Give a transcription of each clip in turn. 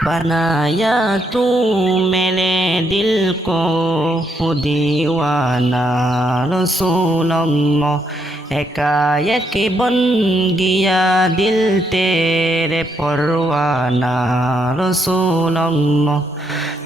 बनाया तू मेरे दिल को दीवाना रसूल अल्लाह एकाएक बन गया दिल तेरे परवाना रसूल अल्लाह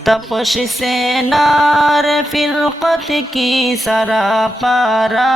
तपश से नार फिरकत की सरा पारा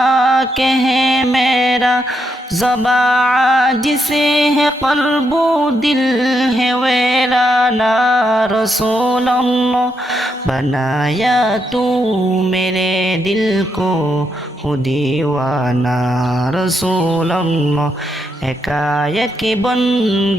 कहे मेरा जबा जिसे है कल्बो दिल है वेराना रसूल अल्लाह बनाया तू मेरे दिल को दीवाना रसूल अल्लाह एकाएक बन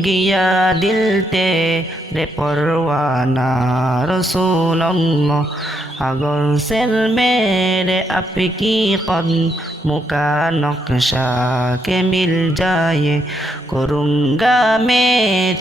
गया दिल तेरे परवाना रसूल আগর সেল মেরে আপকি কন মুকা নকশা কে মিল যায়। করুঙ্গা মে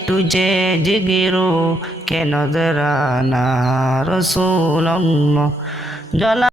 তুঝে জিগিরো, কে নজরানা রসুল জলা